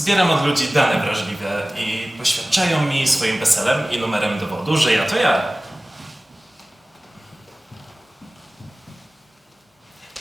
Zbieram od ludzi dane wrażliwe i poświadczają mi swoim weselem i numerem dowodu, że ja to ja.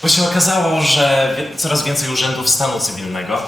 Bo się okazało, że coraz więcej urzędów stanu cywilnego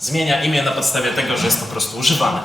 zmienia imię na podstawie tego, że jest po prostu używane.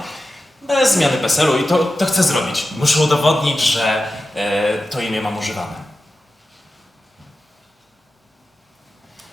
Bez zmiany PESEL-u i to, to chcę zrobić. Muszę udowodnić, że e, to imię mam używane.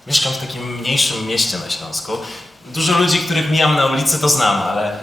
Mieszkam w takim mniejszym mieście na Śląsku. Dużo ludzi, których mijam na ulicy, to znam, ale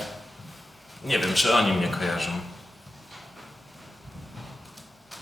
nie wiem, czy oni mnie kojarzą.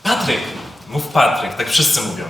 Patryk! Mów Patryk, tak wszyscy mówią.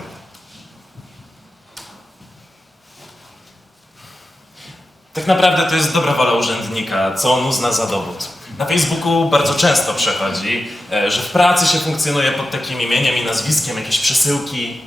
Tak naprawdę to jest dobra wola urzędnika, co on uzna za dowód. Na Facebooku bardzo często przechodzi, e, że w pracy się funkcjonuje pod takim imieniem i nazwiskiem, jakieś przesyłki.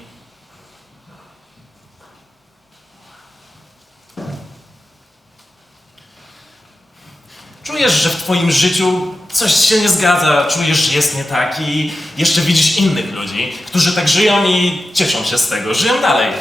Czujesz, że w twoim życiu coś się nie zgadza, czujesz, że jest nie tak i jeszcze widzisz innych ludzi, którzy tak żyją i cieszą się z tego, żyją dalej.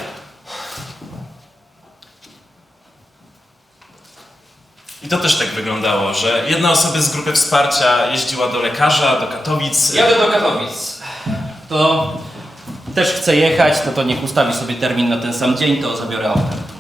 I to też tak wyglądało, że jedna osoba z grupy wsparcia jeździła do lekarza, do Katowic. Jadę do Katowic. To też chcę jechać, no to niech ustawi sobie termin na ten sam dzień, to zabiorę auto.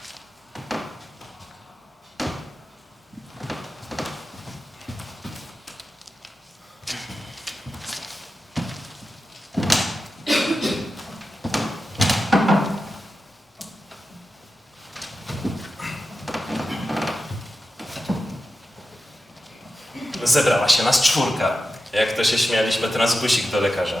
Się nas czwórka. Jak to się śmialiśmy, transbusik do lekarza.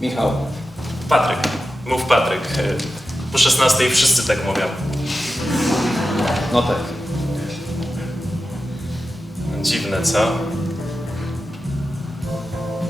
Michał, Patryk. Mów Patryk. Po 16 wszyscy tak mówią. no tak. Dziwne, co?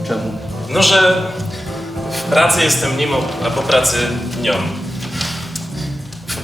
Czemu? No, że w pracy jestem nim, a po pracy nią.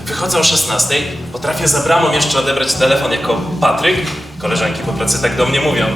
Wychodzę o 16, potrafię za bramą jeszcze odebrać telefon jako Patryk. Koleżanki po pracy tak do mnie mówią.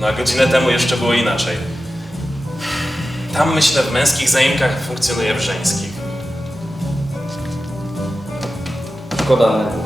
No a godzinę temu jeszcze było inaczej. Tam myślę w męskich zaimkach funkcjonuje w żeńskich. Szkoda nerwów.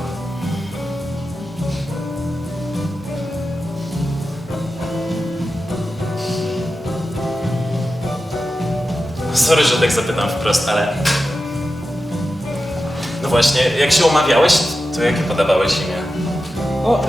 Sorry, że tak zapytam wprost, ale... No właśnie, jak się umawiałeś, to jakie podawałeś imię? O,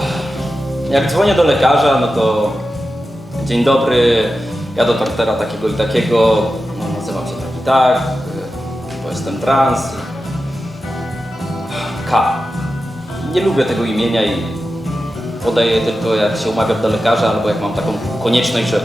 jak dzwonię do lekarza, no to dzień dobry, ja do doktora takiego i takiego, no, nazywam się tak i tak, bo jestem trans. K. Nie lubię tego imienia i podaję tylko jak się umawiam do lekarza albo jak mam taką konieczność, że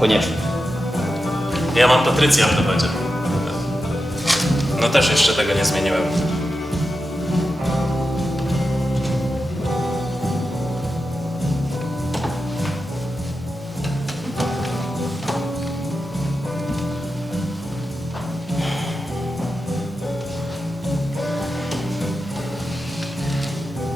konieczność. Ja mam Patrycję w dowodzie. No też jeszcze tego nie zmieniłem.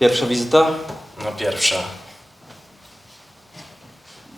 Pierwsza wizyta? No pierwsza.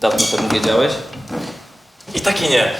Dawno temu wiedziałeś? I tak i nie.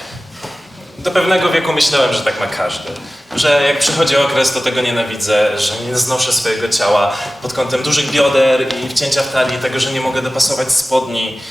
Do pewnego wieku myślałem, że tak ma każdy. Że jak przychodzi okres, to tego nienawidzę, że nie znoszę swojego ciała pod kątem dużych bioder i wcięcia w talii, tego, że nie mogę dopasować spodni.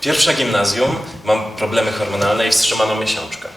Pierwsza gimnazjum, mam problemy hormonalne i wstrzymaną miesiączkę.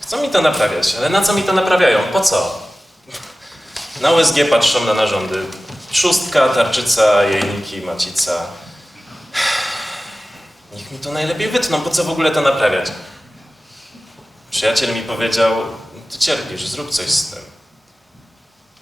Chcą mi to naprawiać, ale na co mi to naprawiają? Po co? Na USG patrzą na narządy. Szóstka, tarczyca, jajniki, macica. Niech mi to najlepiej wytną, po co w ogóle to naprawiać? Przyjaciel mi powiedział, ty cierpisz, zrób coś z tym.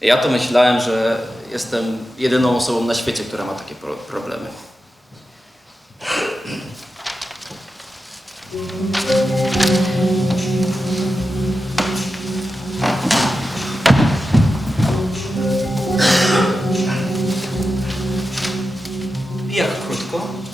Ja to myślałem, że jestem jedyną osobą na świecie, która ma takie pro- problemy.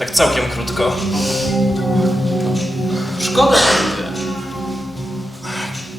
Tak całkiem krótko. Szkoda, nie.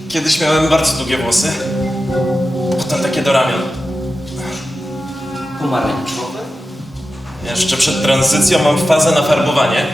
Kiedyś miałem bardzo długie włosy. Potem takie do ramion. Pomarańczowe? Jeszcze przed tranzycją mam fazę na farbowanie.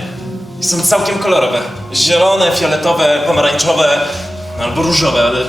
I są całkiem kolorowe. Zielone, fioletowe, pomarańczowe, no albo różowe, ale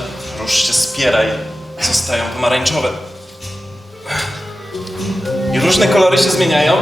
róż się spiera i zostają pomarańczowe. I różne kolory się zmieniają.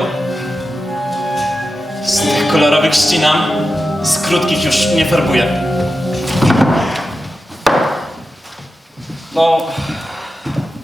Z tych kolorowych ścinam, z krótkich już nie farbuję. No,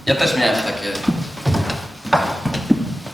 ja też miałem takie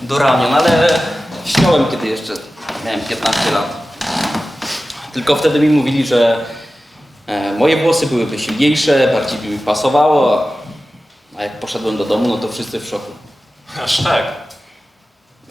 do ramion, ale śniałem kiedy jeszcze miałem 15 lat. Tylko wtedy mi mówili, że e, moje włosy byłyby silniejsze, bardziej by mi pasowało, a- a jak poszedłem do domu, no to wszyscy w szoku. Aż tak.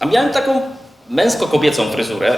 A miałem taką męsko-kobiecą fryzurę,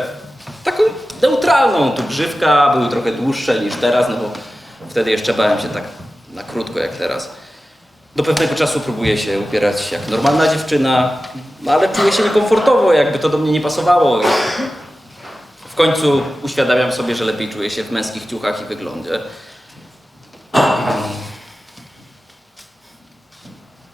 taką neutralną, tu grzywka, były trochę dłuższe niż teraz, no bo wtedy jeszcze bałem się tak na krótko jak teraz. Do pewnego czasu próbuję się upierać jak normalna dziewczyna, no ale czuję się niekomfortowo, jakby to do mnie nie pasowało. W końcu uświadamiam sobie, że lepiej czuję się w męskich ciuchach i wyglądzie.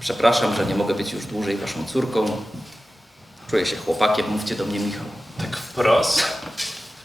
Przepraszam, że nie mogę być już dłużej waszą córką. Czuję się chłopakiem, mówcie do mnie Michał. Tak wprost.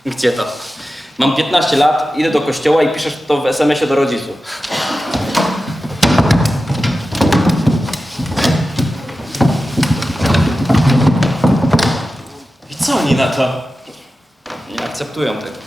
Gdzie to? Mam 15 lat, idę do kościoła i piszesz to w SMS-ie do rodziców. I co oni na to? Nie akceptują tego.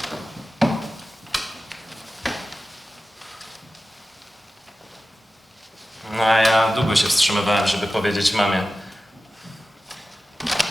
No a ja długo się wstrzymywałem, żeby powiedzieć mamie.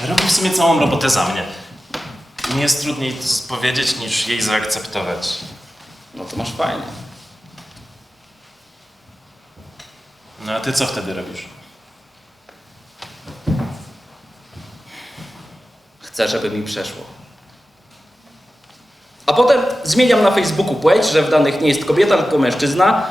Robi w sumie całą robotę za mnie. Mi jest trudniej to powiedzieć niż jej zaakceptować. No to masz fajnie. No a ty co wtedy robisz? Chcę, żeby mi przeszło. A potem zmieniam na Facebooku płeć, że w danych nie jest kobieta, tylko mężczyzna.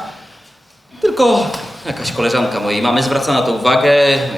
Tylko jakaś koleżanka mojej mamy zwraca na to uwagę,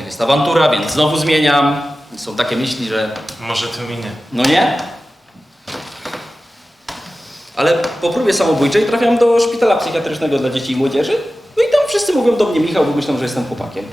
jest awantura, więc znowu zmieniam. Są takie myśli, że Może to minie. No nie? Ale po próbie samobójczej trafiam do szpitala psychiatrycznego dla dzieci i młodzieży. No i tam wszyscy mówią do mnie Michał, bo myślą, że jestem chłopakiem.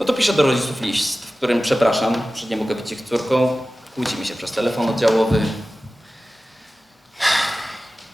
No to piszę do rodziców list, w którym przepraszam, że nie mogę być ich córką. Kłócimy się przez telefon oddziałowy.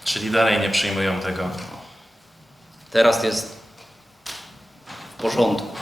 Czyli dalej nie przyjmują tego. Teraz jest porządku.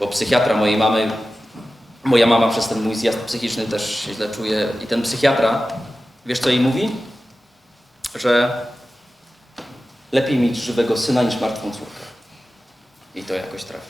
Bo psychiatra mojej mamy, moja mama przez ten mój zjazd psychiczny też się źle czuje. I ten psychiatra, wiesz co jej mówi? Że lepiej mieć żywego syna niż martwą córkę. I to jakoś trafi.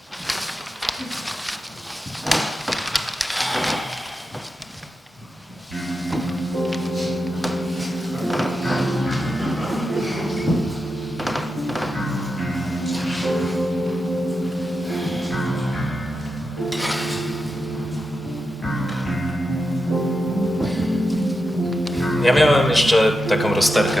Taką rozterkę.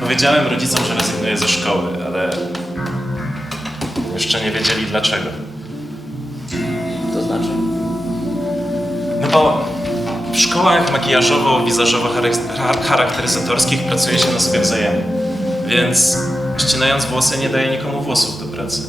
Powiedziałem rodzicom, że rezygnuję ze szkoły, ale jeszcze nie wiedzieli dlaczego. To znaczy? No bo w szkołach makijażowo-wizażowo-charakteryzatorskich pracuje się na sobie wzajemnie. Więc ścinając włosy nie daje nikomu włosów do pracy.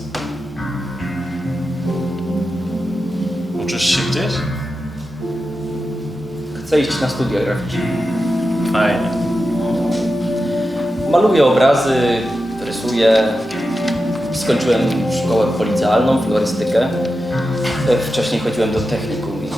Uczysz się gdzieś? Chcę iść na studia graficzne. Fajnie. Maluję obrazy, rysuję. Skończyłem szkołę policealną, florystykę. E, Wcześniej chodziłem do technikum. i-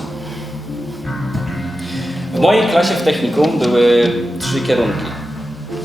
W mojej klasie w technikum były trzy kierunki.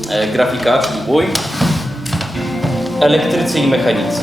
E, Grafika, czyli bój, elektrycy i mechanicy.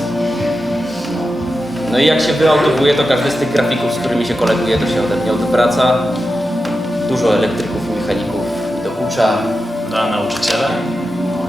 No i jak się wyautowuje, to każdy z tych grafików, z którymi się koleguje, to się ode mnie odwraca. Dużo elektryków i mechaników dokucza. No a nauczyciele?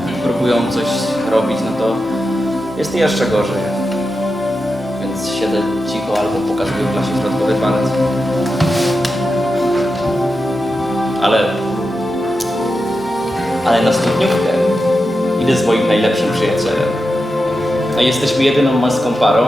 Jak próbują coś robić, no to jest jeszcze gorzej. Więc siedzę cicho albo pokazuję w klasie środkowy palec. Ale... Ale na studniówkę idę z moim najlepszym przyjacielem. A jesteśmy jedyną maską parą.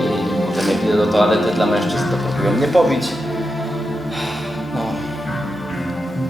I potem jak idę do toalety dla mężczyzn, to próbują mnie pobić.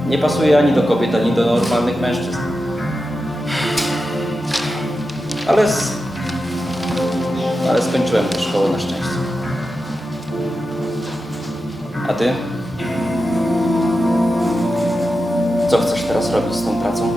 Nie pasuje ani do kobiet, ani do normalnych mężczyzn. Ale, s- ale skończyłem tę szkołę na szczęście. A ty? Co chcesz teraz robić z tą pracą?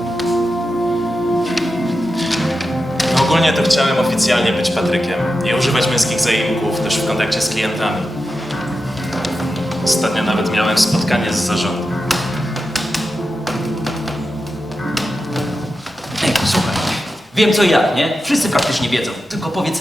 No ogólnie to chciałem oficjalnie być Patrykiem. Nie używać męskich zaimków, też w kontakcie z klientami. Ostatnio nawet miałem spotkanie z zarządem. Wiem co i nie? Wszyscy praktycznie wiedzą. Tylko powiedz,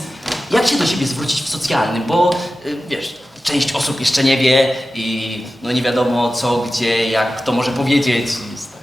jak się do siebie zwrócić w socjalnym, bo y, wiesz, część osób jeszcze nie wie i no nie wiadomo co, gdzie, jak kto może powiedzieć. Jest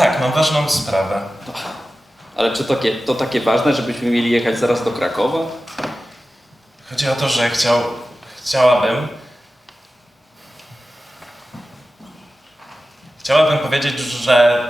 Tak, mam ważną sprawę. Ale czy takie, to takie ważne, żebyśmy mieli jechać zaraz do Krakowa? Chodzi o to, że chciał, chciałabym. Chciałabym powiedzieć, że.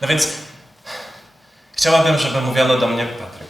No więc. Chciałabym, żeby mówiono do mnie Patryk.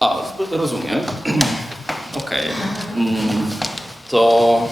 A, rozumiem. Okej. Mm, To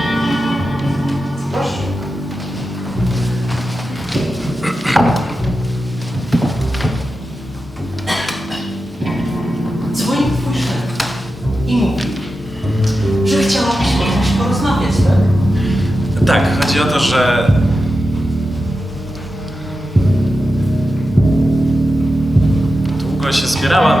Zbierałam,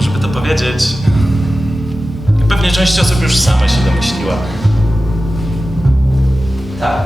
żeby to powiedzieć. I Pewnie część osób już sama się domyśliła. Tak.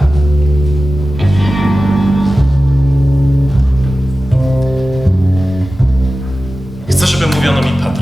Chcę, żeby mówiono mi Patryk.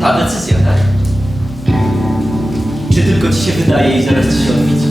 Ta, decyzja, tak? Czy tylko ci się wydaje i zaraz ci się odwiedzi?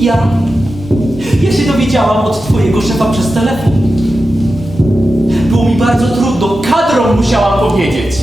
Ja ja się dowiedziałam od twojego szefa przez telefon. Było mi bardzo trudno, kadrom musiałam powiedzieć.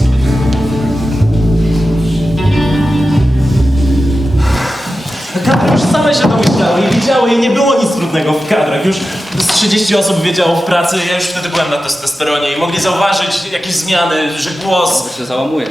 Kadry już same się domyślały i wiedziały i nie było nic trudnego w kadrach. Już z 30 osób wiedziało w pracy, ja już wtedy byłem na testosteronie i mogli zauważyć jakieś zmiany, że głos, To się załamuje.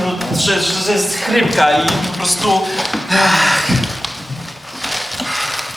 no, że, że jest chrypka i po prostu...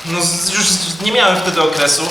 No z- już z- nie miałem wtedy okresu.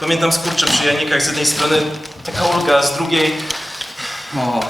Pamiętam skurcze przy Janikach z jednej strony, taka ulga, a z drugiej... O.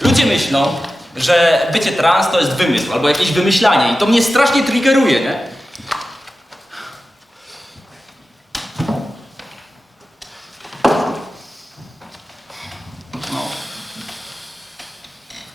Ludzie myślą, że bycie trans to jest wymysł albo jakieś wymyślanie i to mnie strasznie triggeruje, nie?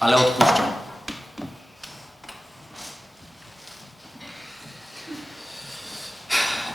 Ale odpuszczam.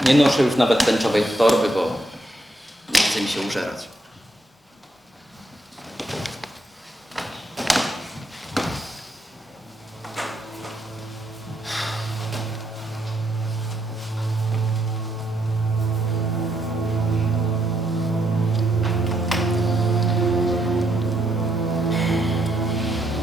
Nie noszę już nawet tęczowej torby, bo nie chce mi się użerać.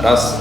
Raz e,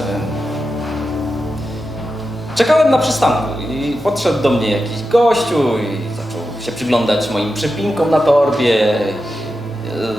czekałem na przystanku i podszedł do mnie jakiś gościu i zaczął się przyglądać moim przypinkom na torbie. E,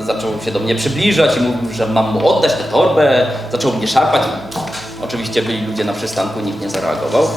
Zaczął się do mnie przybliżać i mówił, że mam mu oddać tę torbę. Zaczął mnie szarpać. Oczywiście byli ludzie na przystanku, nikt nie zareagował.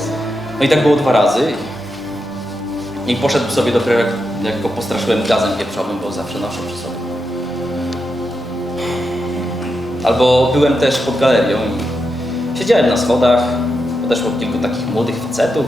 No i tak było dwa razy. I poszedł sobie dopiero jak, jak go postraszyłem gazem pieprzowym, bo zawsze noszę przy sobie. Albo byłem też pod galerią siedziałem na schodach, podeszło kilku takich młodych facetów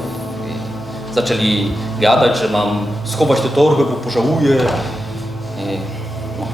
i zaczęli gadać, że mam schować tę torbę, bo pożałuję. I no,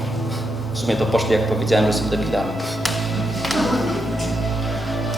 w sumie to poszli, jak powiedziałem, że są debilami.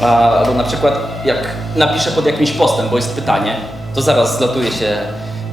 A, Albo na przykład jak napiszę pod jakimś postem, bo jest pytanie, to zaraz zlatuje się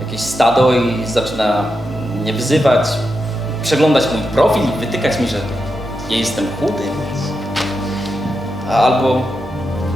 jakieś stado i zaczyna mnie wyzywać, przeglądać mój profil i wytykać mi, że nie jestem chudy. Albo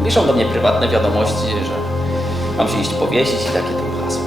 piszą do mnie prywatne wiadomości, że mam się iść powiesić i takie to hasło.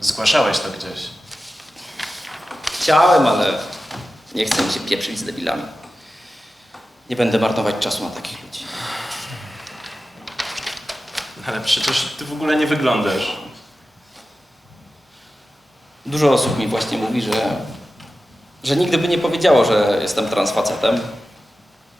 Zgłaszałeś to gdzieś. Chciałem, ale nie chcę mi się pieprzyć z debilami. Nie będę marnować czasu na takich ludzi. Ale przecież ty w ogóle nie wyglądasz. Dużo osób mi właśnie mówi, że, że nigdy by nie powiedziało, że jestem transfacetem.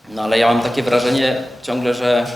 No ale ja mam takie wrażenie ciągle, że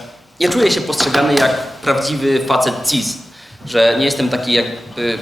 nie czuję się postrzegany jak prawdziwy facet cis. Że nie jestem taki jakby,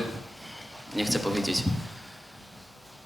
nie chcę powiedzieć,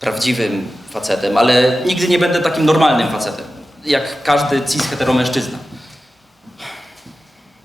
prawdziwym facetem, ale nigdy nie będę takim normalnym facetem. Jak każdy cis heteromężczyzna.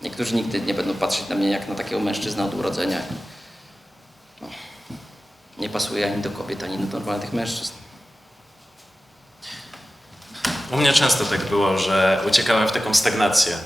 Niektórzy nigdy nie będą patrzeć na mnie jak na takiego mężczyznę od urodzenia. Nie pasuje ani do kobiet, ani do normalnych mężczyzn. U mnie często tak było, że uciekałem w taką stagnację.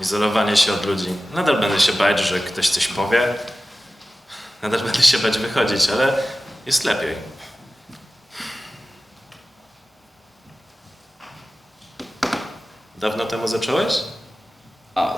Izolowanie się od ludzi. Nadal będę się bać, że ktoś coś powie. Nadal będę się bać wychodzić, ale jest lepiej. Dawno temu zacząłeś? A,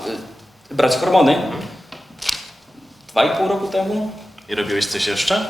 y, brać hormony? Dwa i pół roku temu? I robiłeś coś jeszcze?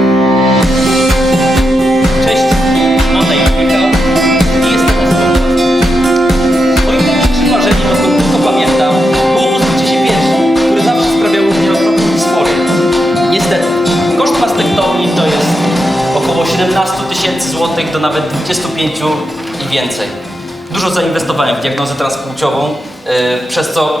Dużo zainwestowałem w diagnozę transpłciową, yy, przez co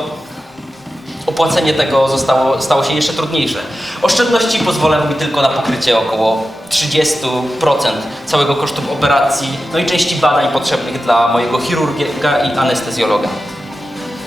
opłacenie tego zostało, stało się jeszcze trudniejsze. Oszczędności pozwalały mi tylko na pokrycie około 30% całego kosztu operacji, no i części badań potrzebnych dla mojego chirurga i anestezjologa.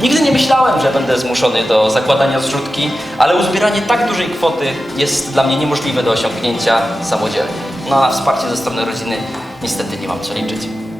Nigdy nie myślałem, że będę zmuszony do zakładania zrzutki, ale uzbieranie tak dużej kwoty jest dla mnie niemożliwe do osiągnięcia samodzielnie. No a wsparcie ze strony rodziny niestety nie mam co liczyć.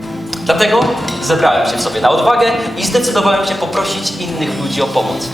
Dlatego zebrałem się w sobie na odwagę i zdecydowałem się poprosić innych ludzi o pomoc.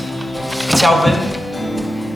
Chciałbym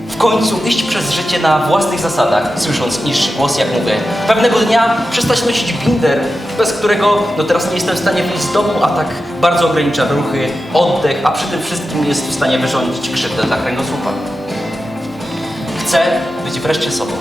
w końcu iść przez życie na własnych zasadach, słysząc niższy głos, jak mówię. Pewnego dnia przestać nosić binder, bez którego no teraz nie jestem w stanie wyjść z domu, a tak bardzo ogranicza ruchy, oddech, a przy tym wszystkim jest w stanie wyrządzić krzywdę dla kręgosłupa. Chcę być wreszcie sobą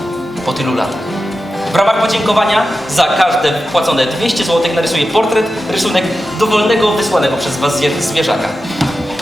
po tylu latach. W ramach podziękowania za każde płacone 200 zł narysuję portret, rysunek dowolnego wysłanego przez Was zwierzaka.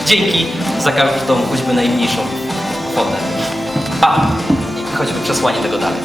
Dzięki za każdą, choćby najmniejszą ochotę. A, choćby przesłanie tego dalej.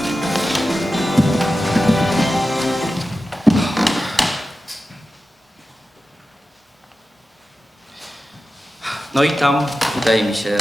No i tam udaje mi się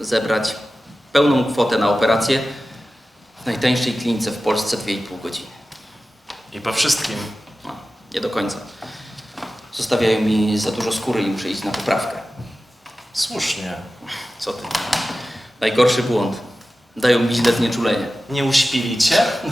zebrać pełną kwotę na operację w najtańszej klinice w Polsce 2,5 godziny. I po wszystkim. No, nie do końca. Zostawiają mi za dużo skóry i muszę iść na poprawkę. Słusznie. Co ty? Najgorszy błąd. Dają mi źle znieczulenie. Nie uśpili cię?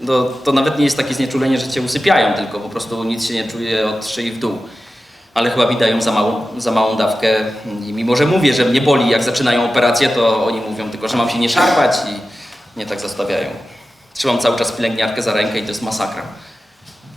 No, to nawet nie jest takie znieczulenie, że cię usypiają, tylko po prostu nic się nie czuje od szyi w dół. Ale chyba mi dają za małą, za małą dawkę i mimo, że mówię, że mnie boli jak zaczynają operację, to oni mówią tylko, że mam się nie szarpać i nie tak zostawiają. Trzymam cały czas pielęgniarkę za rękę i to jest masakra.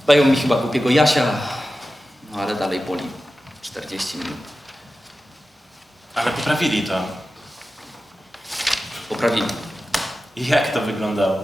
Dają mi chyba głupiego Jasia, no ale dalej boli 40 minut. Ale poprawili to. Poprawili. I jak to wyglądało?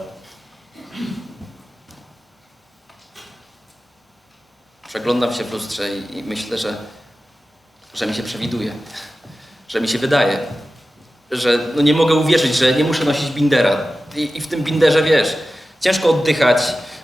Przeglądam się w lustrze i, i myślę, że, że mi się przewiduje, że mi się wydaje, że no nie mogę uwierzyć, że nie muszę nosić bindera. I, I w tym binderze, wiesz, ciężko oddychać,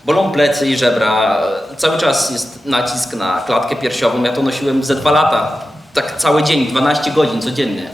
bolą plecy i żebra, cały czas jest nacisk na klatkę piersiową. Ja to nosiłem ze dwa lata, tak cały dzień, 12 godzin codziennie.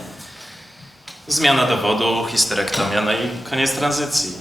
Zmiana dowodu, histerektomia, no i koniec tranzycji.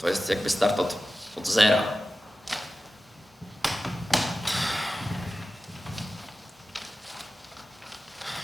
To jest jakby start od, od zera.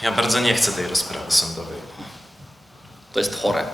Ja bardzo nie chcę tej rozprawy sądowej. To jest chore.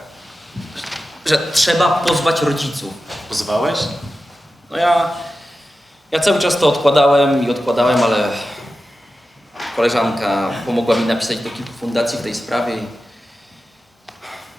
Że trzeba pozwać rodziców. Pozwałeś? No ja, ja cały czas to odkładałem i odkładałem, ale koleżanka pomogła mi napisać do kilku fundacji w tej sprawie i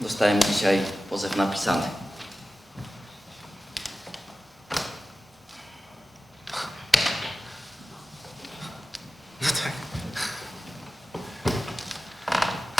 dostałem dzisiaj pozew napisany.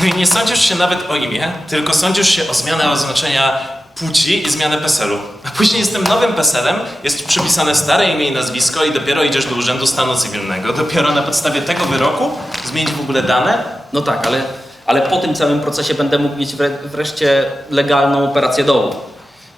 I nie sądzisz się nawet o imię, tylko sądzisz się o zmianę oznaczenia płci i zmianę PESEL-u. A później z tym nowym PESEL-em jest przypisane stare imię i nazwisko i dopiero idziesz do Urzędu Stanu Cywilnego. Dopiero na podstawie tego wyroku zmienić w ogóle dane? No tak, ale, ale po tym całym procesie będę mógł mieć wre, wreszcie legalną operację dołu,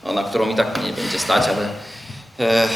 no, na którą i tak nie będzie stać, ale, e,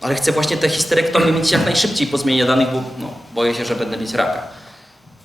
ale chcę właśnie tę histerektomię mieć jak najszybciej po zmianie danych, bo no, boję się, że będę mieć raka.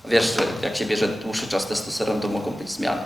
Wiesz, że jak się bierze dłuższy czas testosteron, to mogą być zmiany.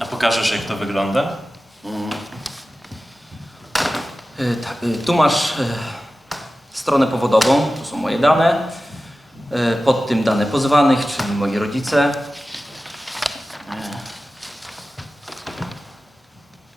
A pokażesz, jak to wygląda? Y, tak, y, Tu masz y, stronę powodową, tu są moje dane. Y, Pod tym dane pozwanych, czyli moi rodzice.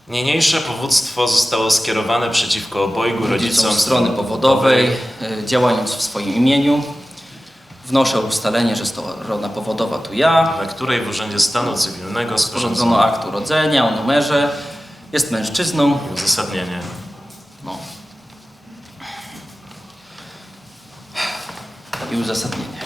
Niniejsze powództwo zostało skierowane przeciwko obojgu rodzicom rodzicom strony powodowej, y, działając w swoim imieniu. Wnoszę ustalenie, że strona powodowa tu ja. na której w Urzędzie Stanu Cywilnego sporządzono Sporządzono akt urodzenia o numerze. Jest mężczyzną. uzasadnienie. No. I uzasadnienie.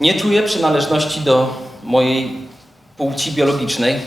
Nie czuję przynależności do mojej płci biologicznej,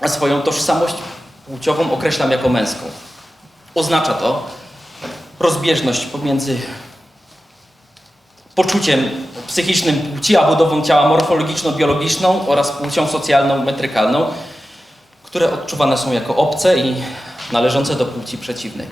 a swoją tożsamość płciową określam jako męską. Oznacza to rozbieżność pomiędzy poczuciem psychicznym płci, a budową ciała morfologiczno-biologiczną oraz płcią socjalną, metrykalną, które odczuwane są jako obce i należące do płci przeciwnej.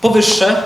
Powyższe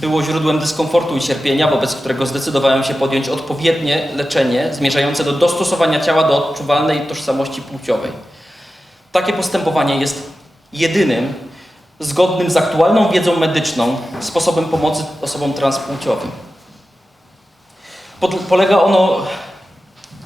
było źródłem dyskomfortu i cierpienia, wobec którego zdecydowałem się podjąć odpowiednie leczenie zmierzające do dostosowania ciała do odczuwalnej tożsamości płciowej. Takie postępowanie jest jedynym zgodnym z aktualną wiedzą medyczną sposobem pomocy osobom transpłciowym. Polega ono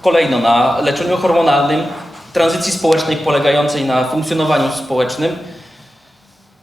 kolejno na leczeniu hormonalnym, tranzycji społecznej polegającej na funkcjonowaniu społecznym,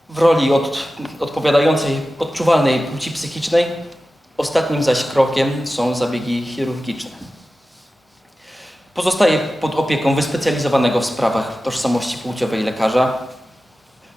w roli od, odpowiadającej odczuwalnej płci psychicznej. Ostatnim zaś krokiem są zabiegi chirurgiczne. Pozostaje pod opieką wyspecjalizowanego w sprawach tożsamości płciowej lekarza,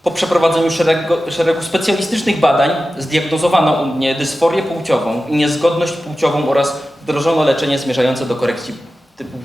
po przeprowadzeniu szeregu, szeregu specjalistycznych badań zdiagnozowano u mnie dysforię płciową i niezgodność płciową oraz wdrożono leczenie zmierzające do korekcji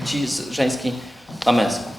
płci z żeńskiej na męską.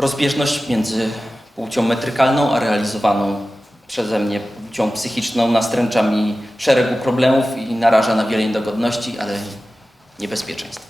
Rozbieżność między płcią metrykalną a realizowaną przeze mnie płcią psychiczną nastręcza mi szeregu problemów i naraża na wiele niedogodności, ale niebezpieczeństw.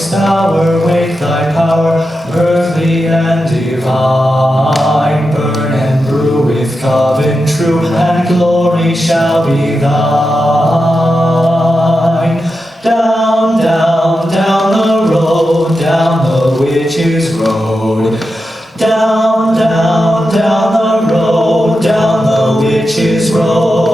highest tower, wake thy power, earthly and divine.